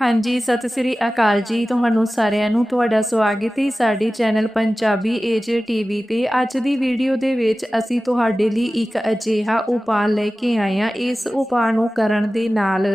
ਹਾਂਜੀ, ਸਤਿ ਸ੍ਰੀ ਅਕਾਲ ਜੀ। ਤੁਹਾਨੂੰ ਸਾਰਿਆਂ ਨੂੰ ਤੁਹਾਡਾ ਸਵਾਗਤ ਹੈ ਸਾਡੇ ਚੈਨਲ ਪੰਜਾਬੀ ਏਜੇ ਟੀਵੀ ਤੇ। ਅੱਜ ਦੀ ਵੀਡੀਓ ਦੇ ਵਿੱਚ ਅਸੀਂ ਤੁਹਾਡੇ ਲਈ ਇੱਕ ਅਜਿਹਾ ਉਪਾਅ ਲੈ ਕੇ ਆਏ ਹਾਂ। ਇਸ ਉਪਾਅ ਨੂੰ ਕਰਨ ਦੇ ਨਾਲ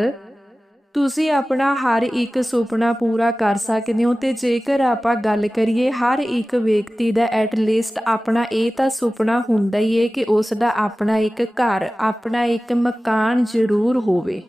ਤੁਸੀਂ ਆਪਣਾ ਹਰ ਇੱਕ ਸੁਪਨਾ ਪੂਰਾ ਕਰ ਸਕਦੇ ਹੋ ਤੇ ਜੇਕਰ ਆਪਾਂ ਗੱਲ ਕਰੀਏ ਹਰ ਇੱਕ ਵਿਅਕਤੀ ਦਾ ਐਟ ਲੀਸਟ ਆਪਣਾ, ਇਹ ਤਾਂ ਸੁਪਨਾ ਹੁੰਦਾ ਹੀ ਹੈ ਕਿ ਉਸ ਦਾ ਆਪਣਾ ਇੱਕ ਘਰ, ਆਪਣਾ ਇੱਕ ਮਕਾਨ ਜ਼ਰੂਰ ਹੋਵੇ।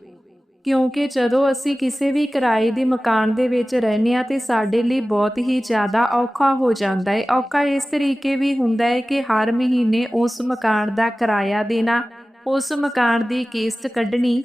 ਕਿਉਂਕਿ ਜਦੋਂ ਅਸੀਂ ਕਿਸੇ ਵੀ ਕਿਰਾਏ ਦੇ ਮਕਾਨ ਦੇ ਵਿੱਚ ਰਹਿੰਦੇ ਆ ਤੇ ਸਾਡੇ ਲਈ ਬਹੁਤ ਹੀ ਜ਼ਿਆਦਾ ਔਖਾ ਹੋ ਜਾਂਦਾ ਹੈ। ਔਖਾ ਇਸ ਤਰੀਕੇ ਵੀ ਹੁੰਦਾ ਹੈ ਕਿ ਹਰ ਮਹੀਨੇ ਉਸ ਮਕਾਨ ਦਾ ਕਿਰਾਇਆ ਦੇਣਾ, ਉਸ ਮਕਾਨ ਦੀ ਕਿਸ਼ਤ ਕੱਢਣੀ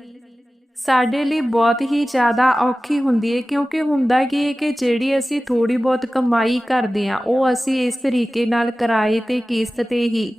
ਸਾਡੇ ਲਈ ਬਹੁਤ ਹੀ ਜ਼ਿਆਦਾ ਔਖੀ ਹੁੰਦੀ ਹੈ। ਕਿਉਂਕਿ ਹੁੰਦਾ ਕੀ ਹੈ ਕਿ ਜਿਹੜੀ ਅਸੀਂ ਥੋੜੀ ਬਹੁਤ ਕਮਾਈ ਕਰਦੇ ਆ ਉਹ ਅਸੀਂ ਇਸ ਤਰੀਕੇ ਨਾਲ ਕਿਰਾਏ ਤੇ ਕਿਸ਼ਤ ਤੇ ਹੀ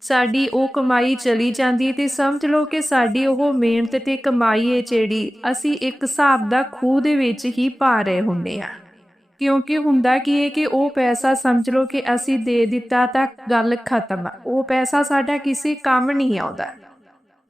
ਸਾਡੀ ਉਹ ਕਮਾਈ ਚਲੀ ਜਾਂਦੀ ਤੇ ਸਮਝ ਲਓ ਕਿ ਸਾਡੀ ਉਹ ਮਿਹਨਤ ਤੇ ਕਮਾਈ ਹੈ ਜਿਹੜੀ ਅਸੀਂ ਇੱਕ ਹਿਸਾਬ ਦਾ ਖੂਹ ਦੇ ਵਿੱਚ ਹੀ ਪਾ ਰਹੇ ਹੁੰਦੇ ਆ ਕਿਉਂਕਿ ਹੁੰਦਾ ਕੀ ਹੈ ਕਿ ਉਹ ਪੈਸਾ ਸਮਝ ਲਓ ਕਿ ਅਸੀਂ ਦੇ ਦਿੱਤਾ ਤਾਂ ਗੱਲ ਖਤਮ ਆ। ਉਹ ਪੈਸਾ ਸਾਡਾ ਕਿਸੇ ਕੰਮ ਨਹੀਂ ਆਉਂਦਾ।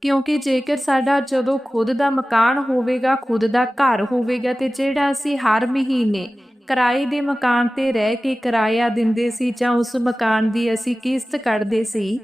ਕਿਉਂਕਿ ਜੇਕਰ ਸਾਡਾ ਜਦੋਂ ਖੁਦ ਦਾ ਮਕਾਨ ਹੋਵੇਗਾ, ਖੁਦ ਦਾ ਘਰ ਹੋਵੇਗਾ ਤੇ ਜਿਹੜਾ ਅਸੀਂ ਹਰ ਮਹੀਨੇ ਕਿਰਾਏ ਦੇ ਮਕਾਨ ਤੇ ਰਹਿ ਕੇ ਕਿਰਾਇਆ ਦਿੰਦੇ ਸੀ ਜਾਂ ਉਸ ਮਕਾਨ ਦੀ ਅਸੀਂ ਕਿਸ਼ਤ ਕੱਢਦੇ ਸੀ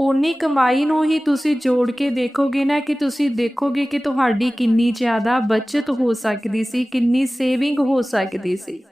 ਉਨੀ ਕਮਾਈ ਨੂੰ ਹੀ ਤੁਸੀਂ ਜੋੜ ਕੇ ਦੇਖੋਗੇ ਨਾ ਕਿ ਤੁਸੀਂ ਦੇਖੋਗੇ ਕਿ ਤੁਹਾਡੀ ਕਿੰਨੀ ਜ਼ਿਆਦਾ ਬਚਤ ਹੋ ਸਕਦੀ ਸੀ, ਕਿੰਨੀ ਸੇਵਿੰਗ ਹੋ ਸਕਦੀ ਸੀ।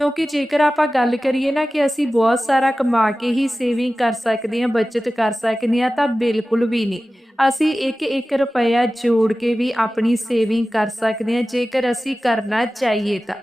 ਕਿਉਂਕਿ ਜੇਕਰ ਆਪਾਂ ਗੱਲ ਕਰੀਏ ਨਾ ਕਿ ਅਸੀਂ ਬਹੁਤ ਸਾਰਾ ਕਮਾ ਕੇ ਹੀ ਸੇਵਿੰਗ ਕਰ ਸਕਦੇ ਹਾਂ, ਬਚਤ ਕਰ ਸਕਦੇ ਹਾਂ, ਤਾਂ ਬਿਲਕੁਲ ਵੀ ਨਹੀਂ। ਅਸੀਂ ਇੱਕ ਇੱਕ ਰੁਪਇਆ ਜੋੜ ਕੇ ਵੀ ਆਪਣੀ ਸੇਵਿੰਗ ਕਰ ਸਕਦੇ ਹਾਂ, ਜੇਕਰ ਅਸੀਂ ਕਰਨਾ ਚਾਹੀਏ ਤਾਂ।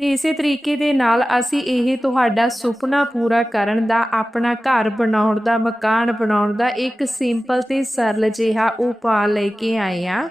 ਤੇ ਇਸੇ ਤਰੀਕੇ ਦੇ ਨਾਲ ਅਸੀਂ ਇਹ ਤੁਹਾਡਾ ਸੁਪਨਾ ਪੂਰਾ ਕਰਨ ਦਾ, ਆਪਣਾ ਘਰ ਬਣਾਉਣ ਦਾ, ਮਕਾਨ ਬਣਾਉਣ ਦਾ ਇੱਕ ਸਿੰਪਲ ਤੇ ਸਰਲ ਜਿਹਾ ਉਪਾਅ ਲੈ ਕੇ ਆਏ ਆ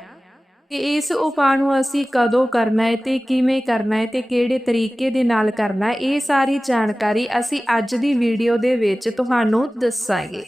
ਕਿ ਇਸ ਉਪਾਅ ਨੂੰ ਅਸੀਂ ਕਦੋਂ ਕਰਨਾ ਹੈ ਤੇ ਕਿਵੇਂ ਕਰਨਾ ਹੈ ਤੇ ਕਿਹੜੇ ਤਰੀਕੇ ਦੇ ਨਾਲ ਕਰਨਾ ਹੈ, ਇਹ ਸਾਰੀ ਜਾਣਕਾਰੀ ਅਸੀਂ ਅੱਜ ਦੀ ਵੀਡੀਓ ਦੇ ਵਿੱਚ ਤੁਹਾਨੂੰ ਦੱਸਾਂਗੇ।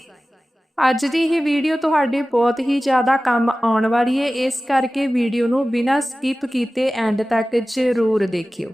ਅੱਜ ਦੀ ਇਹ ਵੀਡੀਓ ਤੁਹਾਡੇ ਬਹੁਤ ਹੀ ਜ਼ਿਆਦਾ ਕੰਮ ਆਉਣ ਵਾਲੀ ਹੈ, ਇਸ ਕਰਕੇ ਵੀਡੀਓ ਨੂੰ ਬਿਨਾਂ ਸਕਿਪ ਕੀਤੇ ਐਂਡ ਤੱਕ ਜ਼ਰੂਰ ਦੇਖਿਓ।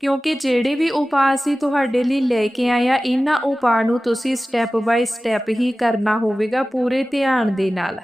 ਕਿਉਂਕਿ ਜਿਹੜੇ ਵੀ ਉਪਾਅ ਅਸੀਂ ਤੁਹਾਡੇ ਲਈ ਲੈ ਕੇ ਆਏ ਆ, ਇਹਨਾਂ ਉਪਾਅ ਨੂੰ ਤੁਸੀਂ ਸਟੈਪ ਬਾਈ ਸਟੈਪ ਹੀ ਕਰਨਾ ਹੋਵੇਗਾ ਪੂਰੇ ਧਿਆਨ ਦੇ ਨਾਲ।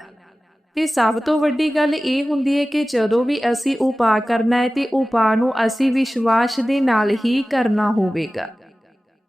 ਤੇ ਸਭ ਤੋਂ ਵੱਡੀ ਗੱਲ ਇਹ ਹੁੰਦੀ ਹੈ ਕਿ ਜਦੋਂ ਵੀ ਅਸੀਂ ਉਪਾਅ ਕਰਨਾ ਹੈ, ਤੇ ਉਪਾਅ ਨੂੰ ਅਸੀਂ ਵਿਸ਼ਵਾਸ ਦੇ ਨਾਲ ਹੀ ਕਰਨਾ ਹੋਵੇਗਾ।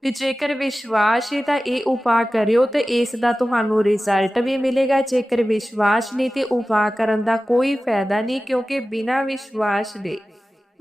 ਤੇ ਜੇਕਰ ਵਿਸ਼ਵਾਸ ਹੈ, ਤਾਂ ਇਹ ਉਪਾਅ ਕਰਿਓ ਤੇ ਇਸ ਦਾ ਤੁਹਾਨੂੰ ਰਿਜ਼ਲਟ ਵੀ ਮਿਲੇਗਾ। ਜੇਕਰ ਵਿਸ਼ਵਾਸ ਨਹੀਂ, ਤੇ ਉਪਾਅ ਕਰਨ ਦਾ ਕੋਈ ਫਾਇਦਾ ਨਹੀਂ, ਕਿਉਂਕਿ ਬਿਨਾਂ ਵਿਸ਼ਵਾਸ ਦੇ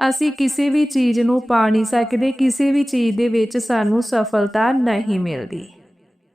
ਅਸੀਂ ਕਿਸੇ ਵੀ ਚੀਜ਼ ਨੂੰ ਪਾ ਨਹੀਂ ਸਕਦੇ, ਕਿਸੇ ਵੀ ਚੀਜ਼ ਦੇ ਵਿੱਚ ਸਾਨੂੰ ਸਫਲਤਾ ਨਹੀਂ ਮਿਲਦੀ।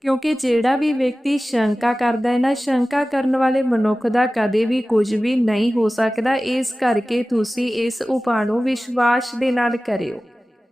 ਕਿਉਂਕਿ ਜਿਹੜਾ ਵੀ ਵਿਅਕਤੀ ਸ਼ੰਕਾ ਕਰਦਾ ਹੈ ਨਾ, ਸ਼ੰਕਾ ਕਰਨ ਵਾਲੇ ਮਨੁੱਖ ਦਾ ਕਦੇ ਵੀ ਕੁਝ ਵੀ ਨਹੀਂ ਹੋ ਸਕਦਾ। ਇਸ ਕਰਕੇ ਤੁਸੀਂ ਇਸ ਉਪਾਅ ਨੂੰ ਵਿਸ਼ਵਾਸ ਦੇ ਨਾਲ ਕਰਿਓ।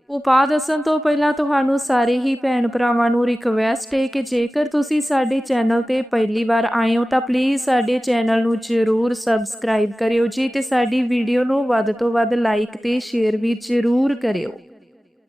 ਉਪਾਅ ਦੱਸਣ ਤੋਂ ਪਹਿਲਾਂ ਤੁਹਾਨੂੰ ਸਾਰੇ ਹੀ ਭੈਣ ਭਰਾਵਾਂ ਨੂੰ ਰਿਕਵੈਸਟ ਹੈ ਕਿ ਜੇਕਰ ਤੁਸੀਂ ਸਾਡੇ ਚੈਨਲ ਤੇ ਪਹਿਲੀ ਵਾਰ ਆਏ ਹੋ ਤਾਂ ਪਲੀਜ਼ ਸਾਡੇ ਚੈਨਲ ਨੂੰ ਜ਼ਰੂਰ ਸਬਸਕ੍ਰਾਈਬ ਕਰਿਓ ਜੀ ਤੇ ਸਾਡੀ ਵੀਡੀਓ ਨੂੰ ਵੱਧ ਤੋਂ ਵੱਧ ਲਾਈਕ ਤੇ ਸ਼ੇਅਰ ਵੀ ਜ਼ਰੂਰ ਕਰਿਓ।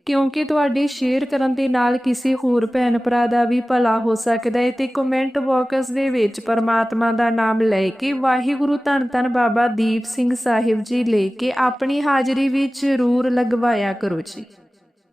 ਕਿਉਂਕਿ ਤੁਹਾਡੇ ਸ਼ੇਅਰ ਕਰਨ ਦੇ ਨਾਲ ਕਿਸੇ ਹੋਰ ਭੈਣ ਭਰਾ ਦਾ ਵੀ ਭਲਾ ਹੋ ਸਕਦਾ ਹੈ ਤੇ ਕਮੈਂਟ ਬਾਕਸ ਦੇ ਵਿੱਚ ਪਰਮਾਤਮਾ ਦਾ ਨਾਮ ਲੈ ਕੇ ਵਾਹਿਗੁਰੂ ਧੰਨ ਧੰਨ ਬਾਬਾ ਦੀਪ ਸਿੰਘ ਸਾਹਿਬ ਜੀ ਲੈ ਕੇ ਆਪਣੀ ਹਾਜ਼ਰੀ ਵੀ ਜ਼ਰੂਰ ਲਗਵਾਇਆ ਕਰੋ ਜੀ।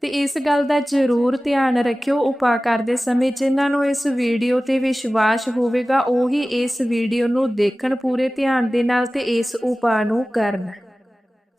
ਤੇ ਇਸ ਗੱਲ ਦਾ ਜ਼ਰੂਰ ਧਿਆਨ ਰੱਖਿਓ ਉਪਾਅ ਕਰਦੇ ਸਮੇਂ ਜਿਨ੍ਹਾਂ ਨੂੰ ਇਸ ਵੀਡੀਓ ਤੇ ਵਿਸ਼ਵਾਸ ਹੋਵੇਗਾ, ਉਹੀ ਇਸ ਵੀਡੀਓ ਨੂੰ ਦੇਖਣ ਪੂਰੇ ਧਿਆਨ ਦੇ ਨਾਲ ਤੇ ਇਸ ਉਪਾਅ ਨੂੰ ਕਰਨ।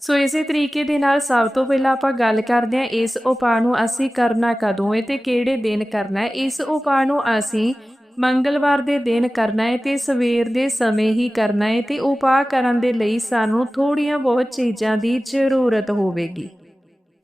ਸੋ ਇਸੇ ਤਰੀਕੇ ਦੇ ਨਾਲ ਸਭ ਤੋਂ ਪਹਿਲਾਂ ਆਪਾਂ ਗੱਲ ਕਰਦੇ ਹਾਂ, ਇਸ ਉਪਾਅ ਨੂੰ ਅਸੀਂ ਕਰਨਾ ਕਦੋਂ ਹੈ ਤੇ ਕਿਹੜੇ ਦਿਨ ਕਰਨਾ ਹੈ। ਇਸ ਉਪਾਅ ਨੂੰ ਅਸੀਂ ਮੰਗਲਵਾਰ ਦੇ ਦਿਨ ਕਰਨਾ ਹੈ ਤੇ ਸਵੇਰ ਦੇ ਸਮੇਂ ਹੀ ਕਰਨਾ ਹੈ ਤੇ ਉਪਾਅ ਕਰਨ ਦੇ ਲਈ ਸਾਨੂੰ ਥੋੜੀਆਂ ਬਹੁਤ ਚੀਜ਼ਾਂ ਦੀ ਜ਼ਰੂਰਤ ਹੋਵੇਗੀ।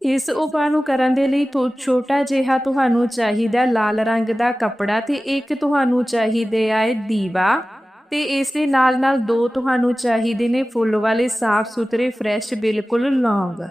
ਇਸ ਉਪਾਅ ਨੂੰ ਕਰਨ ਦੇ ਲਈ ਛੋਟਾ ਜਿਹਾ ਤੁਹਾਨੂੰ ਚਾਹੀਦਾ ਲਾਲ ਰੰਗ ਦਾ ਕੱਪੜਾ ਤੇ ਇੱਕ ਤੁਹਾਨੂੰ ਚਾਹੀਦੇ ਆਏ ਦੀਵਾ ਤੇ ਇਸ ਦੇ ਨਾਲ ਨਾਲ ਦੋ ਤੁਹਾਨੂੰ ਚਾਹੀਦੇ ਨੇ ਫੁੱਲ ਵਾਲੇ ਸਾਫ਼ ਸੁਥਰੇ ਫਰੈਸ਼, ਬਿਲਕੁਲ ਲੌਂਗ।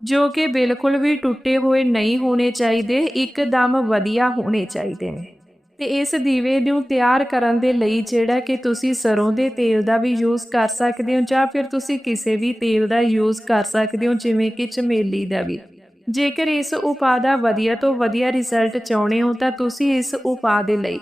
ਜੋ ਕਿ ਬਿਲਕੁਲ ਵੀ ਟੁੱਟੇ ਹੋਏ ਨਹੀਂ ਹੋਣੇ ਚਾਹੀਦੇ, ਇੱਕਦਮ ਵਧੀਆ ਹੋਣੇ ਚਾਹੀਦੇ ਨੇ। ਤੇ ਇਸ ਦੀਵੇ ਨੂੰ ਤਿਆਰ ਕਰਨ ਦੇ ਲਈ ਜਿਹੜਾ ਕਿ ਤੁਸੀਂ ਸਰੋਂ ਦੇ ਤੇਲ ਦਾ ਵੀ ਯੂਜ਼ ਕਰ ਸਕਦੇ ਹੋ ਜਾਂ ਫਿਰ ਤੁਸੀਂ ਕਿਸੇ ਵੀ ਤੇਲ ਦਾ ਯੂਜ਼ ਕਰ ਸਕਦੇ ਹੋ, ਜਿਵੇਂ ਕਿ ਚਮੇਲੀ ਦਾ ਵੀ। ਜੇਕਰ ਇਸ ਉਪਾਅ ਦਾ ਵਧੀਆ ਤੋਂ ਵਧੀਆ ਰਿਜ਼ਲਟ ਚਾਹੁੰਦੇ ਹੋ ਤਾਂ ਤੁਸੀਂ ਇਸ ਉਪਾਅ ਦੇ ਲਈ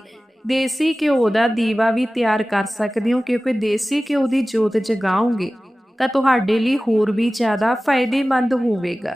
ਦੇਸੀ ਘਿਓ ਦਾ ਦੀਵਾ ਵੀ ਤਿਆਰ ਕਰ ਸਕਦੇ ਹੋ, ਕਿਉਂਕਿ ਦੇਸੀ ਘਿਓ ਦੀ ਜੋਤ ਜਗਾਓਗੇ ਤਾਂ ਤੁਹਾਡੇ ਲਈ ਹੋਰ ਵੀ ਜ਼ਿਆਦਾ ਫਾਇਦੇਮੰਦ ਹੋਵੇਗਾ।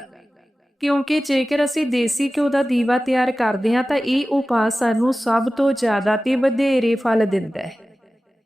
ਕਿਉਂਕਿ ਜੇਕਰ ਅਸੀਂ ਦੇਸੀ ਘਿਓ ਦਾ ਦੀਵਾ ਤਿਆਰ ਕਰਦੇ ਹਾਂ, ਤਾਂ ਇਹ ਉਪਾਅ ਸਾਨੂੰ ਸਭ ਤੋਂ ਜ਼ਿਆਦਾ ਤੇ ਵਧੇਰੇ ਫਲ ਦਿੰਦਾ ਹੈ।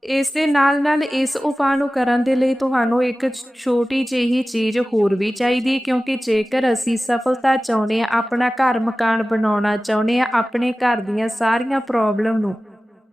ਇਸ ਦੇ ਨਾਲ ਨਾਲ ਇਸ ਉਪਾਅ ਨੂੰ ਕਰਨ ਦੇ ਲਈ ਤੁਹਾਨੂੰ ਇੱਕ ਛੋਟੀ ਜਿਹੀ ਚੀਜ਼ ਹੋਰ ਵੀ ਚਾਹੀਦੀ ਕਿਉਂਕਿ ਜੇਕਰ ਅਸੀਂ ਸਫਲਤਾ ਚਾਹੁੰਦੇ ਆ ਆਪਣਾ ਘਰ ਮਕਾਨ ਬਣਾਉਣਾ ਚਾਹੁੰਦੇ ਆ ਆਪਣੇ ਘਰ ਦੀਆਂ ਸਾਰੀਆਂ ਪ੍ਰੋਬਲਮ ਨੂੰ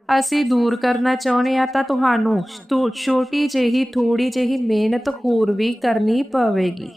ਅਸੀਂ ਦੂਰ ਕਰਨਾ ਚਾਹੁੰਦੇ ਆ ਤਾਂ ਤੁਹਾਨੂੰ ਛੋਟੀ ਜਿਹੀ ਥੋੜੀ ਜਿਹੀ ਮਿਹਨਤ ਹੋਰ ਵੀ ਕਰਨੀ ਪਵੇਗੀ।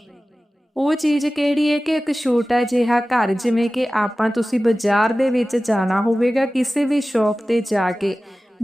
ਉਹ ਚੀਜ਼ ਕਿਹੜੀ ਹੈ ਕਿ ਇੱਕ ਛੋਟਾ ਜਿਹਾ ਘਰ, ਜਿਵੇਂ ਕਿ ਆਪਾਂ ਤੁਸੀਂ ਬਾਜ਼ਾਰ ਦੇ ਵਿੱਚ ਜਾਣਾ ਹੋਵੇਗਾ, ਕਿਸੇ ਵੀ ਸ਼ਾਪ ਤੇ ਜਾ ਕੇ,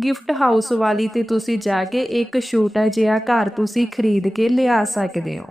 ਗਿਫਟ ਹਾਊਸ ਵਾਲੀ ਤੇ ਤੁਸੀਂ ਜਾ ਕੇ ਇੱਕ ਛੋਟਾ ਜਿਹਾ ਘਰ ਤੁਸੀਂ ਖਰੀਦ ਕੇ ਲਿਆ ਸਕਦੇ ਹੋ।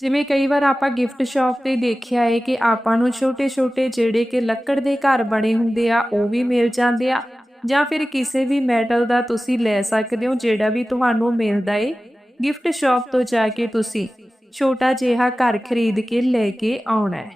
ਜਿਵੇਂ ਕਈ ਵਾਰ ਆਪਾਂ ਗਿਫਟ ਸ਼ਾਪ ਤੇ ਦੇਖਿਆ ਹੈ ਕਿ ਆਪਾਂ ਨੂੰ ਛੋਟੇ-ਛੋਟੇ ਜਿਹੜੇ ਕਿ ਲੱਕੜ ਦੇ ਘਰ ਬਣੇ ਹੁੰਦੇ ਆ, ਉਹ ਵੀ ਮਿਲ ਜਾਂਦੇ ਆ, ਜਾਂ ਫਿਰ ਕਿਸੇ ਵੀ ਮੈਟਲ ਦਾ ਤੁਸੀਂ ਲੈ ਸਕਦੇ ਹੋ, ਜਿਹੜਾ ਵੀ ਤੁਹਾਨੂੰ ਮਿਲਦਾ ਏ ਗਿਫਟ ਸ਼ਾਪ ਤੋਂ ਜਾ ਕੇ ਤੁਸੀਂ ਛੋਟਾ ਜਿਹਾ ਘਰ ਖਰੀਦ ਕੇ ਲੈ ਕੇ ਆਉਣਾ ਹੈ।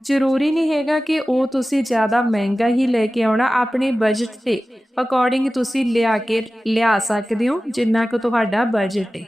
ਜ਼ਰੂਰੀ ਨਹੀਂ ਹੈਗਾ ਕਿ ਉਹ ਤੁਸੀਂ ਜ਼ਿਆਦਾ ਮਹਿੰਗਾ ਹੀ ਲੈ ਕੇ ਆਉਣਾ। ਆਪਣੇ ਬਜਟ ਦੇ ਅਕੋਰਡਿੰਗ ਤੁਸੀਂ ਲਿਆ ਕੇ ਲਿਆ ਸਕਦੇ ਹੋ, ਜਿੰਨਾ ਕੁ ਤੁਹਾਡਾ ਬਜਟ ਹੈ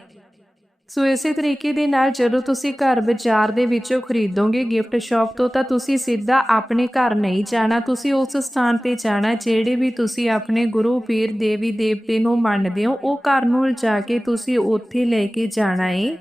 ਸੋ ਇਸੇ ਤਰੀਕੇ ਦੇ ਨਾਲ ਜਦੋਂ ਤੁਸੀਂ ਘਰ ਬਾਜ਼ਾਰ ਦੇ ਵਿੱਚੋਂ ਖਰੀਦੋਗੇ ਗਿਫਟ ਸ਼ਾਪ ਤੋਂ, ਤਾਂ ਤੁਸੀਂ ਸਿੱਧਾ ਆਪਣੇ ਘਰ ਨਹੀਂ ਜਾਣਾ। ਤੁਸੀਂ ਉਸ ਸਥਾਨ ਤੇ ਜਾਣਾ ਜਿਹੜੇ ਵੀ ਤੁਸੀਂ ਆਪਣੇ ਗੁਰੂ ਪੀਰ ਦੇਵੀ ਦੇਵਤੇ ਨੂੰ ਮੰਨਦੇ ਹੋ, ਉਹ ਘਰ ਨੂੰ ਜਾ ਕੇ ਤੁਸੀਂ ਉੱਥੇ ਲੈ ਕੇ ਜਾਣਾ ਏ।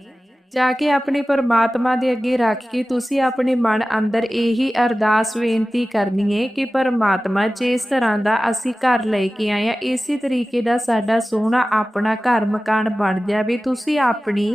ਜਾ ਕੇ ਆਪਣੇ ਪਰਮਾਤਮਾ ਦੇ ਅੱਗੇ ਰੱਖ ਕੇ ਤੁਸੀਂ ਆਪਣੇ ਮਨ ਅੰਦਰ ਇਹੀ ਅਰਦਾਸ ਬੇਨਤੀ ਕਰਨੀ ਹੈ ਕਿ ਪਰਮਾਤਮਾ ਜਿਸ ਤਰ੍ਹਾਂ ਦਾ ਅਸੀਂ ਘਰ ਲੈ ਕੇ ਆਏ ਆ, ਇਸੇ ਤਰੀਕੇ ਦਾ ਸਾਡਾ ਸੋਹਣਾ ਆਪਣਾ ਘਰ ਮਕਾਨ ਬਣ ਜਾਵੇ। ਤੁਸੀਂ ਆਪਣੀ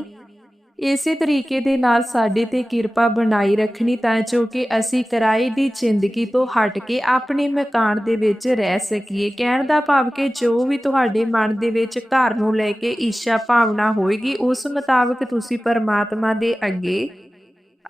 ਇਸੇ ਤਰੀਕੇ ਦੇ ਨਾਲ ਸਾਡੇ ਤੇ ਕਿਰਪਾ ਬਣਾਈ ਰੱਖਣੀ ਤਾਂ ਜੋ ਕਿ ਅਸੀਂ ਕਿਰਾਏ ਦੀ ਜ਼ਿੰਦਗੀ ਤੋਂ ਹਟ ਕੇ ਆਪਣੇ ਮਕਾਨ ਦੇ ਵਿੱਚ ਰਹਿ ਸਕੀਏ। ਕਹਿਣ ਦਾ ਭਾਵ ਕਿ ਜੋ ਵੀ ਤੁਹਾਡੇ ਮਨ ਦੇ ਵਿੱਚ ਘਰ ਨੂੰ ਲੈ ਕੇ ਇੱਛਾ ਭਾਵਨਾ ਹੋਏਗੀ, ਉਸ ਮੁਤਾਬਕ ਤੁਸੀਂ ਪਰਮਾਤਮਾ ਦੇ ਅੱਗੇ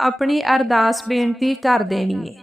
ਆਪਣੀ ਅਰਦਾਸ ਬੇਨਤੀ ਕਰ ਦੇਣੀ ਹੈ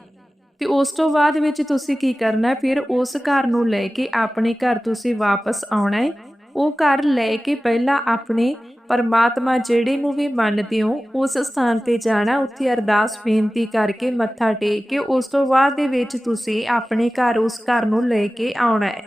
ਤੇ ਉਸ ਤੋਂ ਬਾਅਦ ਵਿੱਚ ਤੁਸੀਂ ਕੀ ਕਰਨਾ, ਫਿਰ ਉਸ ਘਰ ਨੂੰ ਲੈ ਕੇ ਆਪਣੇ ਘਰ ਤੁਸੀਂ ਵਾਪਸ ਆਉਣਾ ਹੈ ਉਹ ਘਰ ਲੈ ਕੇ ਪਹਿਲਾਂ ਆਪਣੇ ਪਰਮਾਤਮਾ ਜਿਹੜੇ ਨੂੰ ਵੀ ਮੰਨਦੇ ਹੋ, ਉਸ ਸਥਾਨ ਤੇ ਜਾਣਾ, ਉੱਥੇ ਅਰਦਾਸ ਬੇਨਤੀ ਕਰਕੇ ਮੱਥਾ ਟੇਕ ਕੇ ਉਸ ਤੋਂ ਬਾਅਦ ਦੇ ਵਿੱਚ ਤੁਸੀਂ ਆਪਣੇ ਘਰ, ਉਸ ਘਰ ਨੂੰ ਲੈ ਕੇ ਆਉਣਾ ਹੈ।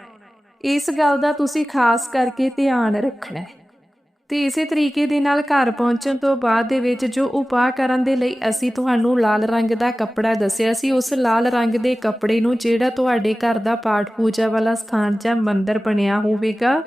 ਇਸ ਗੱਲ ਦਾ ਤੁਸੀਂ ਖਾਸ ਕਰਕੇ ਧਿਆਨ ਰੱਖਣਾ ਹੈ। ਤੇ ਇਸੇ ਤਰੀਕੇ ਦੇ ਨਾਲ ਘਰ ਪਹੁੰਚਣ ਤੋਂ ਬਾਅਦ ਦੇ ਵਿੱਚ ਜੋ ਉਪਾਅ ਕਰਨ ਦੇ ਲਈ ਅਸੀਂ ਤੁਹਾਨੂੰ ਲਾਲ ਰੰਗ ਦਾ ਕੱਪੜਾ ਦੱਸਿਆ ਸੀ, ਉਸ ਲਾਲ ਰੰਗ ਦੇ ਕੱਪੜੇ ਨੂੰ ਜਿਹੜਾ ਤੁਹਾਡੇ ਘਰ ਦਾ ਪਾਠ ਪੂਜਾ ਵਾਲਾ ਸਥਾਨ ਜਾਂ ਮੰਦਿਰ ਬਣਿਆ ਹੋਵੇਗਾ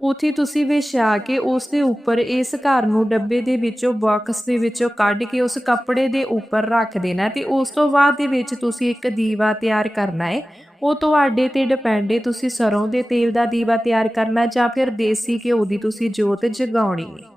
ਉੱਥੇ ਤੁਸੀਂ ਵਿਛਾ ਕੇ ਉਸ ਦੇ ਉੱਪਰ ਇਸ ਘਰ ਨੂੰ ਡੱਬੇ ਦੇ ਵਿੱਚੋਂ ਬਾਕਸ ਦੇ ਵਿੱਚੋਂ ਕੱਢ ਕੇ ਉਸ ਕੱਪੜੇ ਦੇ ਉੱਪਰ ਰੱਖ ਦੇਣਾ ਤੇ ਉਸ ਤੋਂ ਬਾਅਦ ਦੇ ਵਿੱਚ ਤੁਸੀਂ ਇੱਕ ਦੀਵਾ ਤਿਆਰ ਕਰਨਾ ਹੈ। ਉਹ ਤੁਹਾਡੇ ਤੇ ਡਿਪੈਂਡ ਹੈ, ਤੁਸੀਂ ਸਰੋਂ ਦੇ ਤੇਲ ਦਾ ਦੀਵਾ ਤਿਆਰ ਕਰਨਾ ਜਾਂ ਫਿਰ ਦੇਸੀ ਘਿਓ ਦੀ ਤੁਸੀਂ ਜੋਤ ਜਗਾਉਣੀ ਹੈ।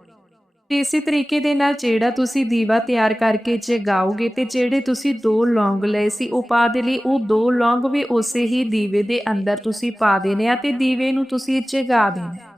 ਤੇ ਇਸੇ ਤਰੀਕੇ ਦੇ ਨਾਲ ਜਿਹੜਾ ਤੁਸੀਂ ਦੀਵਾ ਤਿਆਰ ਕਰਕੇ ਜਗਾਓਗੇ ਤੇ ਜਿਹੜੇ ਤੁਸੀਂ ਦੋ ਲੌਂਗ ਲਏ ਸੀ, ਉਹ ਪਾ ਦੇ ਲਈ, ਉਹ ਦੋ ਲੌਂਗ ਵੀ ਉਸੇ ਹੀ ਦੀਵੇ ਦੇ ਅੰਦਰ ਤੁਸੀਂ ਪਾ ਦੇਣੇ ਆ ਤੇ ਦੀਵੇ ਨੂੰ ਤੁਸੀਂ ਜਗਾ ਦੇਣਾ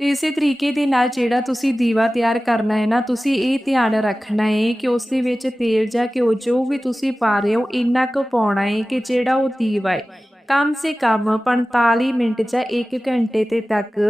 ਤੇ ਇਸੇ ਤਰੀਕੇ ਦੇ ਨਾਲ ਜਿਹੜਾ ਤੁਸੀਂ ਦੀਵਾ ਤਿਆਰ ਕਰਨਾ ਹੈ ਨਾ, ਤੁਸੀਂ ਇਹ ਧਿਆਨ ਰੱਖਣਾ ਹੈ ਕਿ ਉਸ ਦੇ ਵਿੱਚ ਤੇਲ ਜਾਂ ਘਿਓ ਜੋ ਵੀ ਤੁਸੀਂ ਪਾ ਰਹੇ ਹੋ, ਇੰਨਾ ਕੁ ਪਾਉਣਾ ਹੈ ਕਿ ਜਿਹੜਾ ਉਹ ਦੀਵਾ ਹੈ, ਕਮ ਸੇ ਕਮ 45 ਮਿੰਟ ਜਾਂ 1 ਘੰਟੇ ਤੇ ਤੱਕ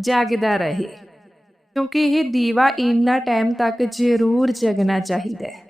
ਜਗਦਾ ਰਹੇ। ਕਿਉਂਕਿ ਇਹ ਦੀਵਾ ਇੰਨਾ ਟਾਈਮ ਤੱਕ ਜ਼ਰੂਰ ਜਗਣਾ ਚਾਹੀਦਾ ਹੈ।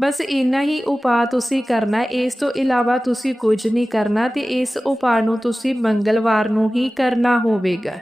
ਬਸ ਇੰਨਾ ਹੀ ਉਪਾਅ ਤੁਸੀਂ ਕਰਨਾ, ਇਸ ਤੋਂ ਇਲਾਵਾ ਤੁਸੀਂ ਕੁਝ ਨਹੀਂ ਕਰਨਾ ਤੇ ਇਸ ਉਪਾਅ ਨੂੰ ਤੁਸੀਂ ਮੰਗਲਵਾਰ ਨੂੰ ਹੀ ਕਰਨਾ ਹੋਵੇਗਾ।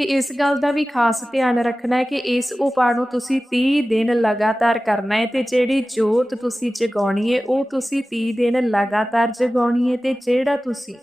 ਕਿ ਇਸ ਗੱਲ ਦਾ ਵੀ ਖਾਸ ਧਿਆਨ ਰੱਖਣਾ ਹੈ ਕਿ ਇਸ ਉਪਾਅ ਨੂੰ ਤੁਸੀਂ 30 ਦਿਨ ਲਗਾਤਾਰ ਕਰਨਾ ਹੈ ਤੇ ਜਿਹੜੀ ਜੋਤ ਤੁਸੀਂ ਜਗਾਉਣੀ ਹੈ, ਉਹ ਤੁਸੀਂ 30 ਦਿਨ ਲਗਾਤਾਰ ਜਗਾਉਣੀ ਹੈ ਤੇ ਜਿਹੜਾ ਤੁਸੀਂ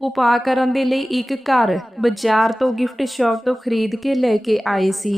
ਉਪਾਅ ਕਰਨ ਦੇ ਲਈ ਇੱਕ ਘਰ ਬਾਜ਼ਾਰ ਤੋਂ ਗਿਫਟ ਸ਼ਾਪ ਤੋਂ ਖਰੀਦ ਕੇ ਲੈ ਕੇ ਆਏ ਸੀ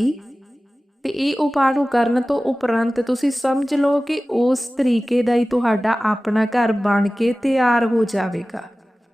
ਤੇ ਇਹ ਉਪਾਅ ਨੂੰ ਕਰਨ ਤੋਂ ਉਪਰੰਤ ਤੁਸੀਂ ਸਮਝ ਲਓ ਕਿ ਉਸ ਤਰੀਕੇ ਦਾ ਹੀ ਤੁਹਾਡਾ ਆਪਣਾ ਘਰ ਬਣ ਕੇ ਤਿਆਰ ਹੋ ਜਾਵੇਗਾ।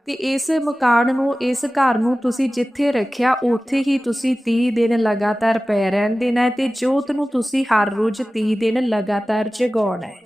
ਤੇ ਇਸ ਮਕਾਨ ਨੂੰ, ਇਸ ਘਰ ਨੂੰ ਤੁਸੀਂ ਜਿੱਥੇ ਰੱਖਿਆ, ਉੱਥੇ ਹੀ ਤੁਸੀਂ 30 ਦਿਨ ਲਗਾਤਾਰ ਪੈ ਰਹਿਣ ਦੇਣਾ ਹੈ ਤੇ ਜੋਤ ਨੂੰ ਤੁਸੀਂ ਹਰ ਰੋਜ਼ 30 ਦਿਨ ਲਗਾਤਾਰ ਜਗਾਉਣਾ ਹੈ।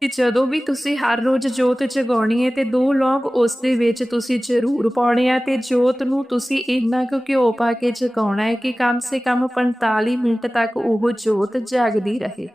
ਕਿ ਜਦੋਂ ਵੀ ਤੁਸੀਂ ਹਰ ਰੋਜ਼ ਜੋਤ ਜਗਾਉਣੀ ਹੈ ਤੇ ਦੋ ਲੌਂਗ ਉਸ ਦੇ ਵਿੱਚ ਤੁਸੀਂ ਜ਼ਰੂਰ ਪਾਉਣੇ ਆ ਤੇ ਜੋਤ ਨੂੰ ਤੁਸੀਂ ਇੰਨਾ ਕੁ ਘਿਓ ਪਾ ਕੇ ਜਗਾਉਣਾ ਹੈ ਕਿ ਕਮ ਸੇ ਕਮ 45 ਮਿੰਟ ਤੱਕ ਉਹ ਜੋਤ ਜਗਦੀ ਰਹੇ।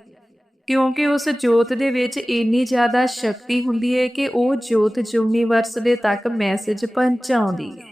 ਕਿਉਂਕਿ ਉਸ ਜੋਤ ਦੇ ਵਿੱਚ ਇੰਨੀ ਜ਼ਿਆਦਾ ਸ਼ਕਤੀ ਹੁੰਦੀ ਹੈ ਕਿ ਉਹ ਜੋਤ ਯੂਨੀਵਰਸ ਦੇ ਤੱਕ ਮੈਸੇਜ ਪਹੁੰਚਾਉਂਦੀ ਹੈ।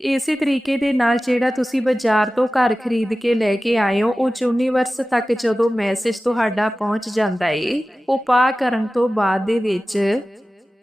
ਇਸੇ ਤਰੀਕੇ ਦੇ ਨਾਲ ਜਿਹੜਾ ਤੁਸੀਂ ਬਾਜ਼ਾਰ ਤੋਂ ਘਰ ਖਰੀਦ ਕੇ ਲੈ ਕੇ ਆਏ ਹੋ, ਉਹ ਯੂਨੀਵਰਸ ਤੱਕ ਜਦੋਂ ਮੈਸੇਜ ਤੁਹਾਡਾ ਪਹੁੰਚ ਜਾਂਦਾ ਏ ਉਪਾਅ ਕਰਨ ਤੋਂ ਬਾਅਦ ਦੇ ਵਿੱਚ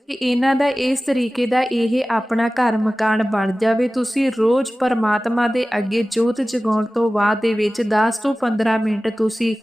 ਕਿ ਇਹਨਾਂ ਦਾ ਇਸ ਤਰੀਕੇ ਦਾ ਇਹ ਆਪਣਾ ਘਰ ਮਕਾਨ ਬਣ ਜਾਵੇ। ਤੁਸੀਂ ਰੋਜ਼ ਪਰਮਾਤਮਾ ਦੇ ਅੱਗੇ ਜੋਤ ਜਗਾਉਣ ਤੋਂ ਬਾਅਦ ਦੇ ਵਿੱਚ 10 ਤੋਂ 15 ਮਿੰਟ ਤੁਸੀਂ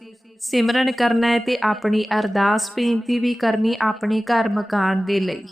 ਸਿਮਰਨ ਕਰਨਾ ਹੈ ਤੇ ਆਪਣੀ ਅਰਦਾਸ ਬੇਨਤੀ ਵੀ ਕਰਨੀ ਆਪਣੇ ਘਰ ਮਕਾਨ ਦੇ ਲਈ।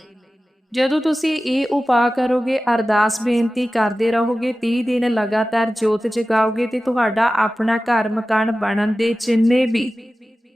ਜਦੋਂ ਤੁਸੀਂ ਇਹ ਉਪਾਅ ਕਰੋਗੇ, ਅਰਦਾਸ ਬੇਨਤੀ ਕਰਦੇ ਰਹੋਗੇ 30 ਦਿਨ ਲਗਾਤਾਰ ਜੋਤ ਜਗਾਓਗੇ ਤੇ ਤੁਹਾਡਾ ਆਪਣਾ ਘਰ ਮਕਾਨ ਬਣਨ ਦੇ ਜਿੰਨੇ ਵੀ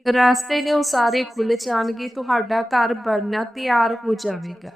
ਰਸਤੇ ਨੇ ਉਹ ਸਾਰੇ ਖੁੱਲ ਜਾਣਗੇ, ਤੁਹਾਡਾ ਘਰ ਬਣਨਾ ਤਿਆਰ ਹੋ ਜਾਵੇਗਾ।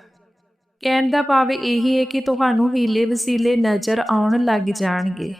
ਕਹਿਣ ਦਾ ਭਾਵ ਇਹੀ ਹੈ ਕਿ ਤੁਹਾਨੂੰ ਹੀਲੇ ਵਸੀਲੇ ਨਜ਼ਰ ਆਉਣ ਲੱਗ ਜਾਣਗੇ।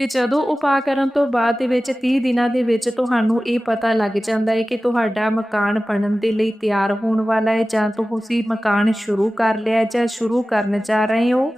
ਤੇ ਜਦੋਂ ਉਪਾਅ ਕਰਨ ਤੋਂ ਬਾਅਦ ਦੇ ਵਿੱਚ 30 ਦਿਨਾਂ ਦੇ ਵਿੱਚ ਤੁਹਾਨੂੰ ਇਹ ਪਤਾ ਲੱਗ ਜਾਂਦਾ ਹੈ ਕਿ ਤੁਹਾਡਾ ਮਕਾਨ ਬਣਨ ਦੇ ਲਈ ਤਿਆਰ ਹੋਣ ਵਾਲਾ ਹੈ ਜਾਂ ਤੁਸੀਂ ਮਕਾਨ ਸ਼ੁਰੂ ਕਰ ਲਿਆ ਜਾਂ ਸ਼ੁਰੂ ਕਰਨ ਜਾ ਰਹੇ ਹੋ,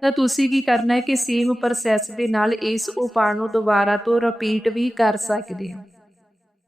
ਤਾਂ ਤੁਸੀਂ ਕੀ ਕਰਨਾ ਹੈ ਕਿ ਸੇਮ ਪ੍ਰੋਸੈਸ ਦੇ ਨਾਲ ਇਸ ਉਪਾਅ ਨੂੰ ਦੁਬਾਰਾ ਤੋਂ ਰਿਪੀਟ ਵੀ ਕਰ ਸਕਦੇ ਹੋ।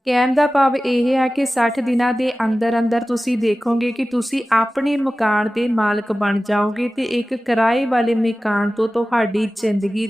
ਕਹਿਣ ਦਾ ਭਾਵ ਇਹ ਹੈ ਕਿ 60 ਦਿਨਾਂ ਦੇ ਅੰਦਰ ਅੰਦਰ ਤੁਸੀਂ ਦੇਖੋਗੇ ਕਿ ਤੁਸੀਂ ਆਪਣੇ ਮਕਾਨ ਦੇ ਮਾਲਕ ਬਣ ਜਾਓਗੇ ਤੇ ਇੱਕ ਕਿਰਾਏ ਵਾਲੇ ਮਕਾਨ ਤੋਂ ਤੁਹਾਡੀ ਜ਼ਿੰਦਗੀ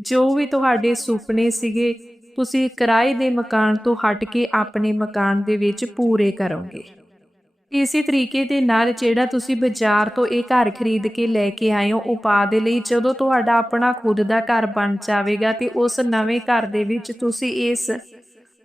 ਜੋ ਵੀ ਤੁਹਾਡੇ ਸੁਪਨੇ ਸੀਗੇ, ਤੁਸੀਂ ਕਿਰਾਏ ਦੇ ਮਕਾਨ ਤੋਂ ਹਟ ਕੇ ਆਪਣੇ ਮਕਾਨ ਦੇ ਵਿੱਚ ਪੂਰੇ ਕਰੋਗੇ। ਇਸੇ ਤਰੀਕੇ ਦੇ ਨਾਲ ਜਿਹੜਾ ਤੁਸੀਂ ਬਾਜ਼ਾਰ ਤੋਂ ਇਹ ਘਰ ਖਰੀਦ ਕੇ ਲੈ ਕੇ ਆਏ ਹੋ ਉਪਾਅ ਦੇ ਲਈ ਜਦੋਂ ਤੁਹਾਡਾ ਆਪਣਾ ਖੁਦ ਦਾ ਘਰ ਬਣ ਜਾਵੇਗਾ ਤੇ ਉਸ ਨਵੇਂ ਘਰ ਦੇ ਵਿੱਚ ਤੁਸੀਂ ਇਸ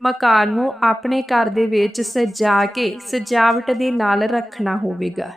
ਮਕਾਨ ਨੂੰ ਆਪਣੇ ਘਰ ਦੇ ਵਿੱਚ ਸਜਾ ਕੇ ਸਜਾਵਟ ਦੇ ਨਾਲ ਰੱਖਣਾ ਹੋਵੇਗਾ।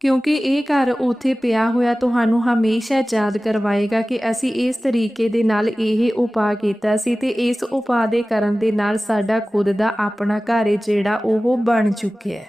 ਕਿਉਂਕਿ ਇਹ ਘਰ ਉੱਥੇ ਪਿਆ ਹੋਇਆ ਤੁਹਾਨੂੰ ਹਮੇਸ਼ਾ ਯਾਦ ਕਰਵਾਏਗਾ ਕਿ ਅਸੀਂ ਇਸ ਤਰੀਕੇ ਦੇ ਨਾਲ ਇਹ ਉਪਾਅ ਕੀਤਾ ਸੀ ਤੇ ਇਸ ਉਪਾਅ ਦੇ ਕਰਨ ਦੇ ਨਾਲ ਸਾਡਾ ਖੁਦ ਦਾ ਆਪਣਾ ਘਰ ਹੈ ਜਿਹੜਾ ਉਹ ਬਣ ਚੁੱਕਿਆ ਹੈ।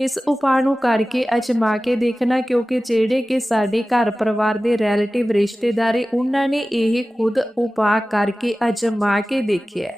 ਇਸ ਉਪਾਅ ਨੂੰ ਕਰਕੇ ਅਜਮਾ ਕੇ ਦੇਖਣਾ ਕਿਉਂਕਿ ਜਿਹੜੇ ਕਿ ਸਾਡੇ ਘਰ ਪਰਿਵਾਰ ਦੇ ਰਿਲੇਟਿਵ ਰਿਸ਼ਤੇਦਾਰ ਏ ਉਹਨਾਂ ਨੇ ਇਹ ਖੁਦ ਉਪਾਅ ਕਰਕੇ ਅਜਮਾ ਕੇ ਦੇਖਿਆ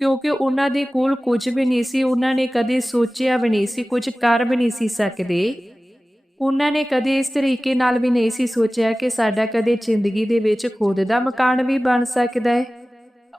ਕਿਉਂਕਿ ਉਹਨਾਂ ਦੇ ਕੋਲ ਕੁਝ ਵੀ ਨਹੀਂ ਸੀ, ਉਹਨਾਂ ਨੇ ਕਦੇ ਸੋਚਿਆ ਵੀ ਨਹੀਂ ਸੀ, ਕੁਝ ਕਰ ਵੀ ਨਹੀਂ ਸੀ ਸਕਦੇ। ਉਹਨਾਂ ਨੇ ਕਦੇ ਇਸ ਤਰੀਕੇ ਨਾਲ ਵੀ ਨਹੀਂ ਸੀ ਸੋਚਿਆ ਕਿ ਸਾਡਾ ਕਦੇ ਜ਼ਿੰਦਗੀ ਦੇ ਵਿੱਚ ਖੁਦ ਦਾ ਮਕਾਨ ਵੀ ਬਣ ਸਕਦਾ ਹੈ।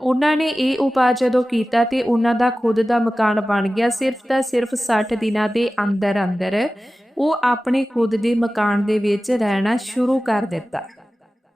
ਉਹਨਾਂ ਨੇ ਇਹ ਉਪਾਅ ਜਦੋਂ ਕੀਤਾ ਤੇ ਉਹਨਾਂ ਦਾ ਖੁਦ ਦਾ ਮਕਾਨ ਬਣ ਗਿਆ, ਸਿਰਫ ਤਾਂ ਸਿਰਫ 60 ਦਿਨਾਂ ਦੇ ਅੰਦਰ ਅੰਦਰ ਉਹ ਆਪਣੇ ਖੁਦ ਦੇ ਮਕਾਨ ਦੇ ਵਿੱਚ ਰਹਿਣਾ ਸ਼ੁਰੂ ਕਰ ਦਿੱਤਾ।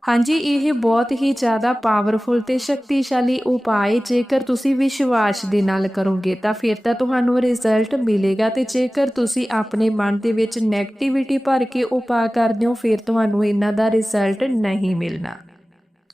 ਹਾਂਜੀ, ਇਹ ਬਹੁਤ ਹੀ ਜ਼ਿਆਦਾ ਪਾਵਰਫੁਲ ਤੇ ਸ਼ਕਤੀਸ਼ਾਲੀ ਉਪਾਅ ਜੇਕਰ ਤੁਸੀਂ ਵਿਸ਼ਵਾਸ ਦੇ ਨਾਲ ਕਰੋਗੇ, ਤਾਂ ਫਿਰ ਤਾਂ ਤੁਹਾਨੂੰ ਰਿਜ਼ਲਟ ਮਿਲੇਗਾ ਤੇ ਜੇਕਰ ਤੁਸੀਂ ਆਪਣੇ ਮਨ ਦੇ ਵਿੱਚ 네ਗੇਟਿਵਿਟੀ ਭਰ ਕੇ ਉਪਾਅ ਕਰਦੇ ਹੋ, ਫਿਰ ਤੁਹਾਨੂੰ ਇਹਨਾਂ ਦਾ ਰਿਜ਼ਲਟ ਨਹੀਂ ਮਿਲਣਾ।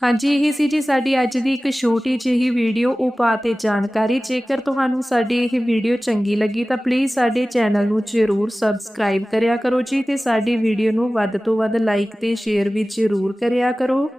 ਹਾਂਜੀ, ਇਹ ਸੀ ਜੀ ਸਾਡੀ ਅੱਜ ਦੀ ਇੱਕ ਛੋਟੀ ਜਿਹੀ ਵੀਡੀਓ ਉਪਾਅ ਤੇ ਜਾਣਕਾਰੀ। ਜੇਕਰ ਤੁਹਾਨੂੰ ਸਾਡੀ ਇਹ ਵੀਡੀਓ ਚੰਗੀ ਲੱਗੀ, ਤਾਂ ਪਲੀਜ਼ ਸਾਡੇ ਚੈਨਲ ਨੂੰ ਜ਼ਰੂਰ ਸਬਸਕ੍ਰਾਈਬ ਕਰਿਆ ਕਰੋ ਜੀ ਤੇ ਸਾਡੀ ਵੀਡੀਓ ਨੂੰ ਵੱਧ ਤੋਂ ਵੱਧ ਲਾਈਕ ਤੇ ਸ਼ੇਅਰ ਵੀ ਜ਼ਰੂਰ ਕਰਿਆ ਕਰੋ।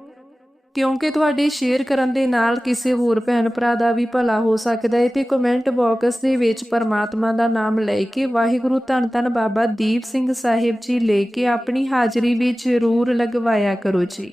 ਕਿਉਂਕਿ ਤੁਹਾਡੇ ਸ਼ੇਅਰ ਕਰਨ ਦੇ ਨਾਲ ਕਿਸੇ ਹੋਰ ਭੈਣ ਭਰਾ ਦਾ ਵੀ ਭਲਾ ਹੋ ਸਕਦਾ ਹੈ ਤੇ ਕਮੈਂਟ ਬਾਕਸ ਦੇ ਵਿੱਚ ਪਰਮਾਤਮਾ ਦਾ ਨਾਮ ਲੈ ਕੇ ਵਾਹਿਗੁਰੂ ਧੰਨ ਧੰਨ ਬਾਬਾ ਦੀਪ ਸਿੰਘ ਸਾਹਿਬ ਜੀ ਲੈ ਕੇ ਆਪਣੀ ਹਾਜ਼ਰੀ ਵੀ ਜ਼ਰੂਰ ਲਗਵਾਇਆ ਕਰੋ ਜੀ।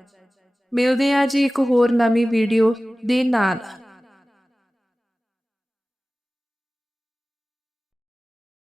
ਮਿਲਦੇ ਹਾਂ ਜੀ ਇੱਕ ਹੋਰ ਨਵੀਂ ਵੀਡੀਓ ਦੇ ਨਾਲ।